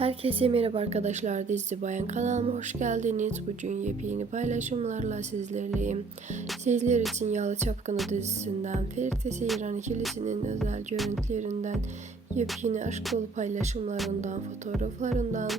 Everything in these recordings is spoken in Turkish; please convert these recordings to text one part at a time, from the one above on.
Herkese merhaba arkadaşlar. Dizi Bayan kanalıma hoş geldiniz. Bugün yepyeni paylaşımlarla sizlerleyim. Sizler için Yalı Çapkını dizisinden Ferit ve Seyran ikilisinin özel görüntülerinden yepyeni aşk dolu paylaşımlarından, fotoğraflarından,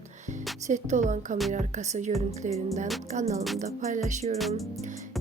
sette olan kamera arkası görüntülerinden kanalımda paylaşıyorum.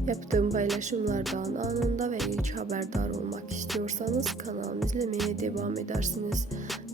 Yaptığım paylaşımlardan anında ve ilk haberdar olmak istiyorsanız kanalımı izlemeye devam edersiniz.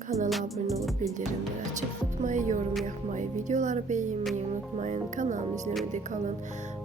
Kanala abone olup bildirimleri açık tutmayı, yorum yapmayı, videoları beğenmeyi unutmayın. Kanalımı izlemede kalın.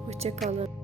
Hoşçakalın.